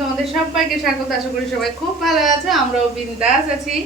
তোমাদের সবাইকে স্বাগত। আশা করি সবাই খুব ভালো আছে, আমরাও বিন্দাস আছি।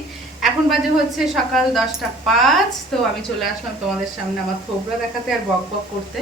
এখন বাজে হচ্ছে সকাল দশটা পাঁচ, তো আমি চলে আসলাম তোমাদের সামনে আমার থোবরা দেখাতে আর বক বক করতে।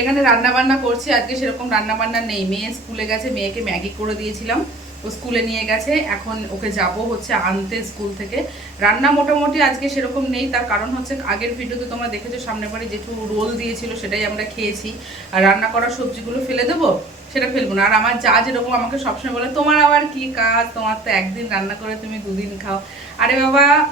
এখানে রান্না বান্না করছি, আজকে সেরকম রান্না বান্না নেই। মেয়ে স্কুলে গেছে, মেয়েকে ম্যাগি করে দিয়েছিলাম, ও স্কুলে নিয়ে গেছে। এখন ওকে যাব হচ্ছে আনতে স্কুল থেকে। রান্না মোটামুটি আজকে সেরকম নেই, তার কারণ হচ্ছে আগের ভিডিওতে তোমরা দেখেছ সামনের বাড়ি যেটু রোল দিয়েছিল সেটাই আমরা খেয়েছি। আর রান্না করা সবজিগুলো ফেলে দেবো? সেটা ফেলব না। আর আমার যা যেরকম আমাকে সবসময় বলে, তোমার আবার কি কাজ? তোমার তো একদিন রান্না করে তুমি দুদিন খাও। আরে বাবা,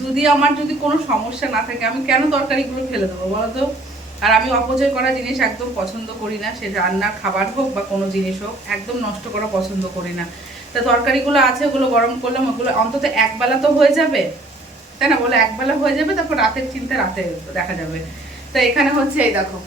যদি আমার যদি কোনো সমস্যা না থাকে, আমি কেন তরকারিগুলো ফেলে দেবো বলো তো? আর আমি অপচয় করা জিনিস একদম পছন্দ করি না। সে রান্না খাবার হোক বা কোনো জিনিস হোক, একদম নষ্ট করা পছন্দ করি না। তা তরকারিগুলো আছে, ওগুলো গরম করলাম, ওগুলো অন্তত একবেলা তো হয়ে যাবে। তাই না? বলে একবেলা হয়ে যাবে, তারপর রাতের চিন্তা রাতে দেখা যাবে। তা এখানে হচ্ছে এই দেখো।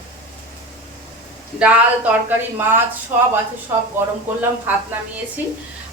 ডাল, তরকারি, মাছ, সব আছে, সব গরম করলাম, ভাত নামিয়েছি।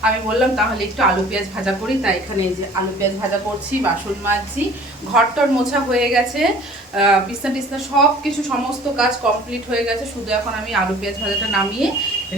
আমি বললাম, তাহলে একটু আলু পেঁয়াজ ভাজা করি। তাই এখানে যে আলু পেঁয়াজ ভাজা করছি, বাসন মাজছি, ঘরটর মোছা হয়ে গেছে বিছনা টিছনা সব কিছু সমস্ত কাজ কমপ্লিট হয়ে গেছে। শুধু এখন আমি আলু পেঁয়াজ ভাজাটা নামিয়ে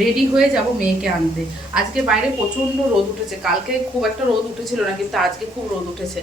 রেডি হয়ে যাব মেয়েকে আনতে। আজকে বাইরে প্রচণ্ড রোদ উঠেছে। কালকে খুব একটা রোদ উঠেছিল না, কিন্তু আজকে খুব রোদ উঠেছে।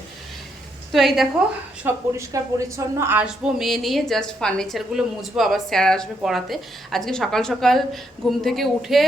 তো এই দেখো, সব পরিষ্কার পরিচ্ছন্ন। আসব মেয়ে নিয়ে জাস্ট ফার্নিচারগুলো মুছবো, আবার স্যার আসবে পড়াতে। আজকে সকাল সকাল ঘুম থেকে উঠে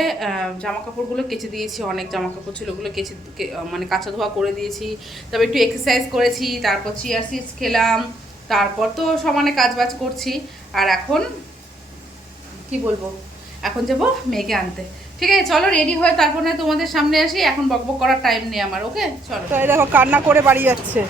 জামা কাপড়গুলো কেচে দিয়েছি, অনেক জামা কাপড় ছিল ওগুলো কেচে মানে কাঁচা ধোয়া করে দিয়েছি। তারপর একটু এক্সারসাইজ করেছি, তারপর চিয়ার সিডস খেলাম, তারপর তো সমানে কাজ বাজ করছি। আর এখন, কি বলব? এখন যাব মেয়েকে আনতে। ঠিক আছে, চলো রেডি হয়ে তারপর তোমাদের সামনে আসি, এখন বকবক করার টাইম নেই আমার ওকে চলো। দেখো, কান্না করে বাড়ি যাচ্ছে।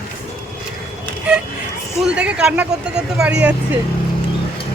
স্কুল থেকে কান্না করতে করতে বাড়ি যাচ্ছে।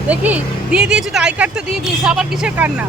দেখি দিয়ে দিয়েছ তো আই কার্ড তো দিয়ে দিয়েছে আবার কিসের কান্না?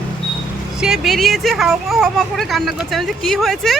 সে বেরিয়েছে হাওমা হাওমা করে কান্না করছে। আমি বলছি, কি হয়েছে?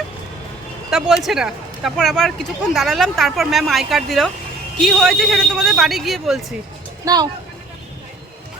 তা বলছে না। তারপর আবার কিছুক্ষণ দাঁড়ালাম তারপর ম্যাম আই কার্ড দিল। কি হয়েছে সেটা তোমাদের বাড়ি গিয়ে বলছি। নাও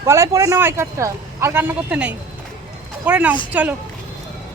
গলায় পরে নাও আই কার্ডটা আর কান্না করতে নেই। পরে নাও চলো।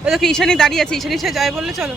ওই দেখো ঈশানি দাঁড়িয়ে আছে ঈশানি সে যায় বললে চলো।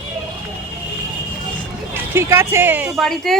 ঠিক আছে। বাড়িতে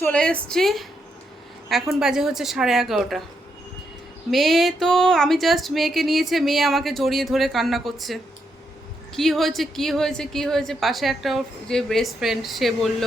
চলে এসেছি। এখন বাজে হচ্ছে সাড়ে এগারোটা। মেয়ে তো, আমি জাস্ট মেয়েকে নিয়েছে, মেয়ে আমাকে জড়িয়ে ধরে কান্না করছে। কি হয়েছে কি হয়েছে কি হয়েছে? পাশে একটা ওর যে বেস্ট ফ্রেন্ড সে বলল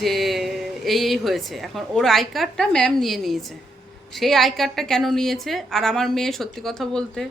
যে এই এই হয়েছে। এখন ওর আই কার্ডটা ম্যাম নিয়ে নিয়েছে। সেই আই কার্ডটা কেন নিয়েছে? আর আমার মেয়ে সত্যি কথা বলতে,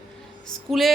স্কুলে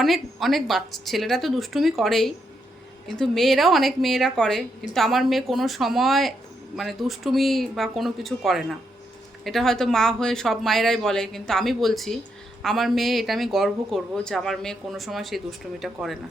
অনেক অনেক বাচ্চা ছেলেরা তো দুষ্টুমি করেই, কিন্তু মেয়েরাও অনেক মেয়েরা করে। কিন্তু আমার মেয়ে কোনো সময় মানে দুষ্টুমি বা কোনো কিছু করে না। এটা হয়তো মা হয়ে সব মায়েরাই বলে, কিন্তু আমি বলছি, আমার মেয়ে এটা আমি গর্ব করব যে আমার মেয়ে কোনো সময় সেই দুষ্টুমিটা করে না।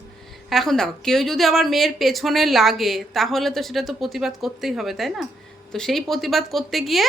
এখন দেখো, কেউ যদি আমার মেয়ের পেছনে লাগে, তাহলে তো সেটা তো প্রতিবাদ করতেই হবে, তাই না? তো সেই প্রতিবাদ করতে গিয়ে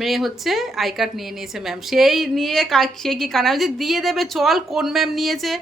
মেয়ে হচ্ছে আই কার্ড নিয়ে নিয়েছে ম্যাম। সেই নিয়ে সে কি কানা যে দিয়ে দেবে, চল কোন ম্যাম নিয়েছে,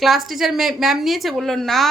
ক্লাস টিচার ম্যাম নিয়েছে, বলল, না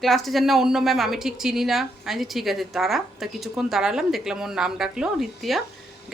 ক্লাস টিচার না, অন্য ম্যাম আমি ঠিক চিনি না। আমি ঠিক আছে তারা তা কিছুক্ষণ দাঁড়ালাম, দেখলাম ওর নাম ডাকলো রিতিয়া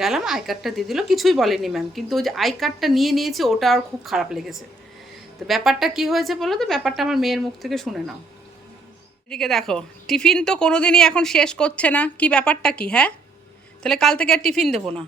গেলাম আই কার্ডটা দিয়ে দিল, কিছুই বলেনি ম্যাম কিন্তু ওই যে আই কার্ডটা নিয়ে নিয়েছে, ওটা আর খুব খারাপ লেগেছে। তো ব্যাপারটা কি হয়েছে বলো তো? ব্যাপারটা আমার মেয়ের মুখ থেকে শুনে নাও। এদিকে দেখো, টিফিন তো কোনোদিনই এখন শেষ করছে না। কি ব্যাপারটা কি হ্যাঁ? তাহলে কাল থেকে আর টিফিন দেবো না।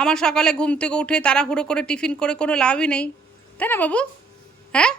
আমার সকালে ঘুম থেকে উঠে তাড়াহুড়ো করে টিফিন করে কোনো লাভই নেই। তাই না বাবু? হ্যাঁ?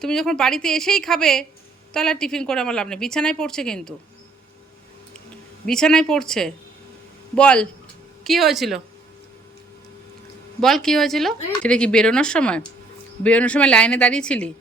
তুমি যখন বাড়িতে এসেই খাবে তাহলে আর টিফিন করে আমার লাভ নেই। বিছানায় পড়ছে কিন্তু। বিছানায় পড়ছে। বল কি হয়েছিল? বল কি হয়েছিল? সেটা কি বেরোনোর সময়? বেরোনোর সময় লাইনে দাঁড়িয়েছিলি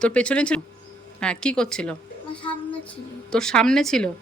তোর পেছনে ছিল? হ্যাঁ কি করছিল? আমার সামনে ছিল। তোর সামনে ছিল?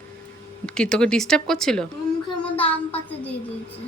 কি তোকে ডিস্টার্ব করছিল? মুখের মধ্যে আম পাতা দিয়ে দিয়েছে।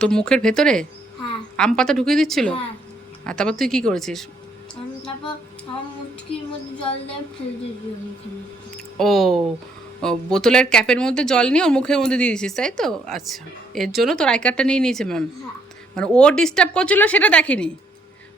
তোর মুখের ভেতরে? হ্যাঁ। আম পাতা ঢুকিয়ে দিচ্ছিল? হ্যাঁ। আর তারপর তুই কি করেছিস? তারপর মধ্যে জল দিয়ে ও, বোতলের ক্যাপের মধ্যে জল নিয়ে ওর মুখের মধ্যে দিয়ে দিয়েছিস তাই তো? আচ্ছা এর জন্য তোর আই কার্ডটা নিয়ে নিয়েছে ম্যাম। হ্যাঁ। মানে ও ডিস্টার্ব করছিল সেটা দেখেনি।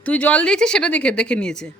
তুই জল দিয়েছিস সেটা দেখে দেখে নিয়েছে।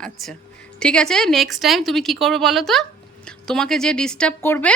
আচ্ছা ঠিক আছে নেক্সট টাইম তুমি কি করবে বলো তো? তোমাকে যে ডিস্টার্ব করবে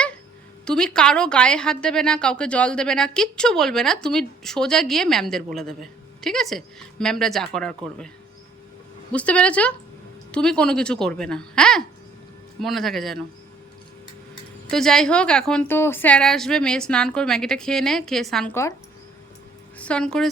তুমি কারও গায়ে হাত দেবে না কাউকে জল দেবে না কিচ্ছু বলবে না তুমি সোজা গিয়ে ম্যামদের বলে দেবে। ঠিক আছে? ম্যামরা যা করার করবে। বুঝতে পেরেছ? তুমি কোনো কিছু করবে না হ্যাঁ? মনে থাকে যেন। তো যাই হোক, এখন তো স্যার আসবে, মেয়ে স্নান করে ম্যাগিটা খেয়ে নে, খেয়ে স্নান কর। স্নান করে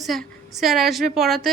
স্যার আসবে পড়াতে।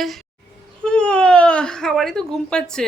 আমারই তো ঘুম পাচ্ছে।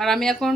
আর আমি এখন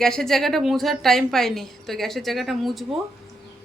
গ্যাসের জায়গাটা মুছার টাইম পাইনি, তো গ্যাসের জায়গাটা মুছবো,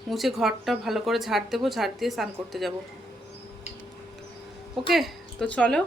মুছে ঘরটা ভালো করে ঝাড় দেবো, ঝাড় দিয়ে স্নান করতে যাব। ওকে, তো চলো,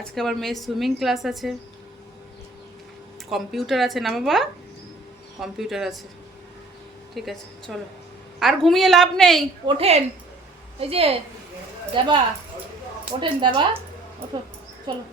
আজকে আবার মেয়ের সুইমিং ক্লাস আছে। কম্পিউটার আছে না বাবা? কম্পিউটার আছে। ঠিক আছে, চলো। আর ঘুমিয়ে লাভ নেই, ওঠেন। এই যে, দেবা, ওঠেন দেবা। ওঠো, চলো।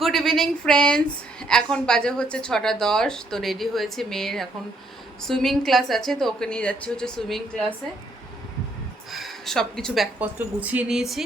গুড ইভিনিং ফ্রেন্ডস এখন বাজে হচ্ছে ছটা দশ, তো রেডি হয়েছে মেয়ের এখন সুইমিং ক্লাস আছে, তো ওকে নিয়ে যাচ্ছি হচ্ছে সুইমিং ক্লাসে সব কিছু ব্যাগপত্র গুছিয়ে নিয়েছি।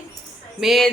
মেয়ের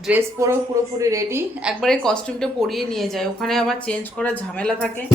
ড্রেস পরেও পুরোপুরি রেডি একবারে কস্টিউমটা পরিয়ে নিয়ে যায়। ওখানে আবার চেঞ্জ করার ঝামেলা থাকে।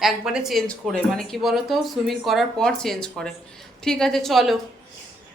একবারে চেঞ্জ করে। মানে কি বলতো? সুইমিং করার পর চেঞ্জ করে। ঠিক আছে, চলো।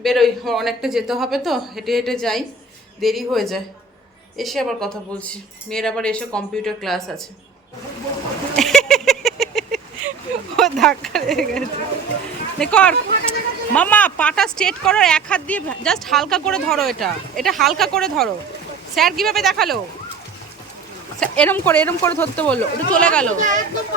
বেরোই। অনেকটা যেতে হবে তো। হেঁটে হেঁটে যাই। দেরি হয়ে যায়। এসে আবার কথা বলছি। মেয়ের আবার এসে কম্পিউটার ক্লাস আছে। মামা পাটা স্ট্রেট করো আর এক হাত দিয়ে জাস্ট হালকা করে ধরো এটা। এটা হালকা করে ধরো। স্যার কীভাবে দেখাল? এরম করে এরম করে ধরতে বলল, ওটা চলে গেল।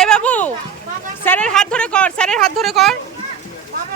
এই বাবু, স্যারের হাত ধরে কর, স্যারের হাত ধরে কর।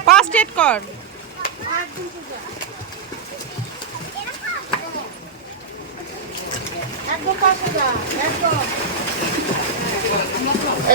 পা স্ট্রেট কর।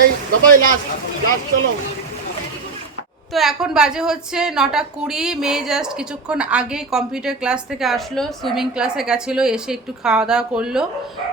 এই, বাবাই লাস্ট লাস্ট চলো। তো এখন বাজে হচ্ছে নটা কুড়ি। মেয়ে জাস্ট কিছুক্ষণ আগে কম্পিউটার ক্লাস থেকে আসলো সুইমিং ক্লাসে গেছিল, এসে একটু খাওয়া দাওয়া করল,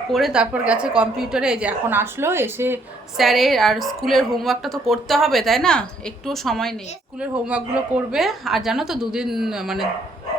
করে তারপর গেছে কম্পিউটারে যে এখন আসলো, এসে স্যারের আর স্কুলের হোমওয়ার্কটা তো করতে হবে, তাই না? একটু সময় নেই। স্কুলের হোমওয়ার্কগুলো করবে, আর জানো তো দুদিন মানে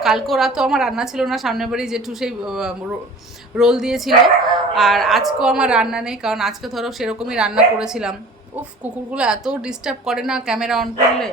কালকে ওরা তো আমার রান্না ছিল না, সামনের বাড়ি জেঠু সেই রোল দিয়েছিল। আর আজকেও আমার রান্না নেই, কারণ আজকে ধরো সেরকমই রান্না করেছিলাম। উফ কুকুরগুলো এত ডিস্টার্ব করে না ক্যামেরা অন করলে।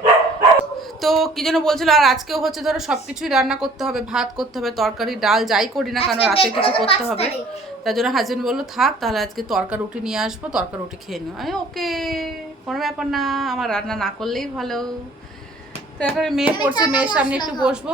তো কি যেন বলছিল আর আজকেও হচ্ছে ধরো সব কিছুই রান্না করতে হবে ভাত করতে হবে তরকারি ডাল যাই করি না কেন রাতে কিছু করতে হবে। তার জন্য হাজবেন্ড বলল থাক তাহলে আজকে তরকা রুটি নিয়ে আসব তরকা রুটি খেয়ে নিও। আমি ওকে কোনো ব্যাপার না আমার রান্না না করলেই ভালো। তো এখন মেয়ে পড়ছে মেয়ের সামনে একটু বসবো।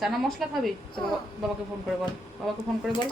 চানা মশলা খাবি? তো বাবাকে ফোন করে বল। বাবাকে ফোন করে বল।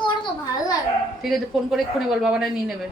ঠিক আছে ফোন করে এক্ষুনি বল বাবা না নিয়ে নেবে।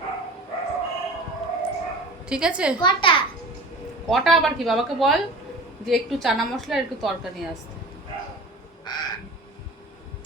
ঠিক আছে? কটা? কটা আবার কি? বাবাকে বল যে একটু চানা মশলা আর একটু তরকা নিয়ে আসতে।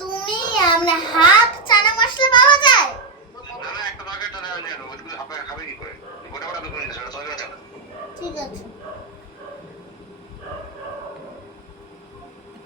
তুমি আমরা হাফ চানা মশলা পাওয়া যায়? দাদা ঠিক আছে।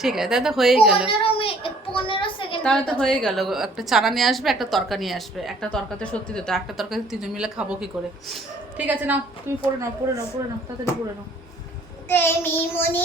ঠিক আছে তাহলে তো হয়েই গেল। তাহলে তো হয়ে গেল। একটা চানা নিয়ে আসবে একটা তরকা নিয়ে আসবে। একটা তরকাতে সত্যি তো একটা তরকাতে তিনজন মিলে খাব কি করে? ঠিক আছে নাও তুমি পড়ে নাও পড়ে নাও পড়ে নাও তাড়াতাড়ি পড়ে নাও। মনি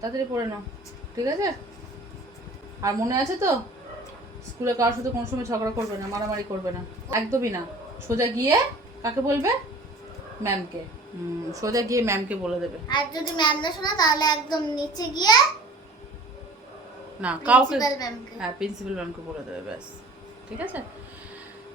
তাড়াতাড়ি পড়ে নাও ঠিক আছে? আর মনে আছে তো? স্কুলে কারোর সাথে কোনো সময় ঝগড়া করবে না মারামারি করবে না? একদমই না। সোজা গিয়ে কাকে বলবে? ম্যামকে। সোজা গিয়ে ম্যামকে বলে দেবে। আর যদি ম্যাম না শোনা তাহলে একদম নিচে গিয়ে না কাউকে হ্যাঁ প্রিন্সিপাল ম্যামকে বলে দেবে ব্যাস। ঠিক আছে?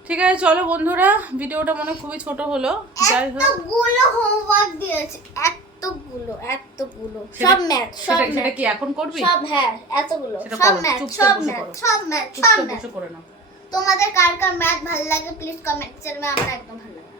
ঠিক আছে চলো বন্ধুরা ভিডিওটা মনে খুবই ছোট হলো। যাই হোক। এতগুলো হোমওয়ার্ক দিয়েছে এতগুলো এতগুলো। সব ম্যাথ সব সেটা কি এখন করবি? সব হ্যাঁ এতগুলো। সব ম্যাথ সব ম্যাথ সব ম্যাথ সব ম্যাথ করে নাও। তোমাদের কার কার ম্যাথ ভালো লাগে প্লিজ কমেন্ট করবে আমার একদম ভালো লাগে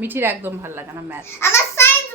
মিঠির একদম ভালো লাগে না ম্যাথ আমার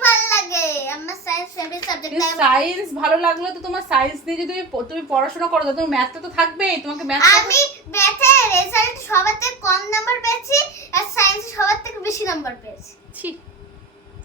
ভালো লাগে আমার সায়েন্স ফেভারিট সাবজেক্ট সায়েন্স ভালো লাগলে তো তোমার সায়েন্স নিয়ে যদি তুমি তুমি পড়াশোনা করো তো তুমি ম্যাথটা তো থাকবেই। তোমাকে ম্যাথ আমি ম্যাথে রেজাল্ট সবার থেকে কম নাম্বার পেয়েছি আর সায়েন্সে সবার থেকে বেশি নাম্বার পেয়েছি। ছি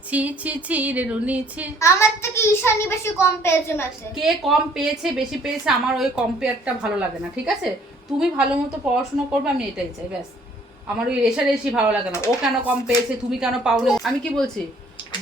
ছি ছি ছি রেনুনি ছি। আমার থেকে ঈশানি বেশি কম পেয়েছে ম্যাথে কে কম পেয়েছে বেশি পেয়েছে আমার ওই কম্পেয়ারটা ভালো লাগে না ঠিক আছে? তুমি ভালো মতো পড়াশোনা করবে আমি এটাই চাই ব্যাস। আমার ওই রেশারেশি ভালো লাগে না। ও কেন কম পেয়েছে তুমি কেন পাওনি? আমি কি বলছি?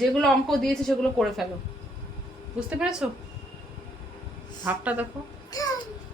যেগুলো অঙ্ক দিয়েছে সেগুলো করে ফেলো। বুঝতে পেরেছ? ভাবটা দেখো।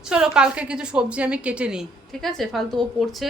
চলো কালকে কিছু সবজি আমি কেটে নিই ঠিক আছে? ফালতু ও পড়ছে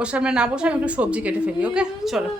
ওর সামনে না বসে আমি একটু সবজি কেটে ফেলি ওকে? চলো।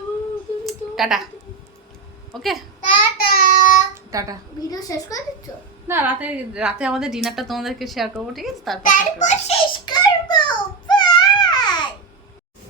Tata. Okay? Tata. Tata. Video শেষ করে দিচ্ছ? না রাতে রাতে আমাদের ডিনারটা তোমাদেরকে শেয়ার করব ঠিক আছে? তারপর। শেষ করব।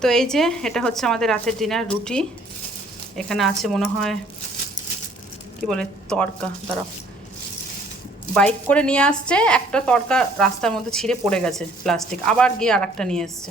তো এই যে এটা হচ্ছে আমাদের রাতের ডিনার রুটি। এখানে আছে মনে হয়, কি বলে, তরকা, দাঁড়াও। বাইক করে নিয়ে আসছে, একটা তরকা রাস্তার মধ্যে ছিঁড়ে পড়ে গেছে প্লাস্টিক, আবার গিয়ে আর একটা নিয়ে এসছে।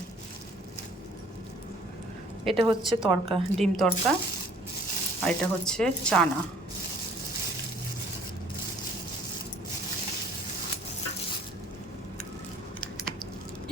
এটা হচ্ছে তরকা, ডিম তরকা, আর এটা হচ্ছে চানা।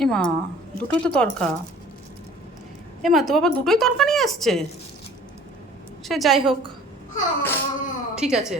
এমা, দুটোই তো তরকা। এমা, তো বাবা দুটোই তরকা নিয়ে আসছে? সে যাই হোক। ঠিক আছে।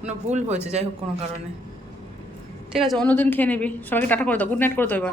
কোনো ভুল হয়েছে যাই হোক কোনো কারণে। ঠিক আছে অন্যদিন খেয়ে নিবি। সবাইকে টাটা করে দাও। গুড নাইট করে দাও এবার।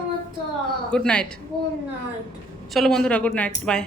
গুড নাইট গুড নাইট চলো বন্ধুরা গুড নাইট বাই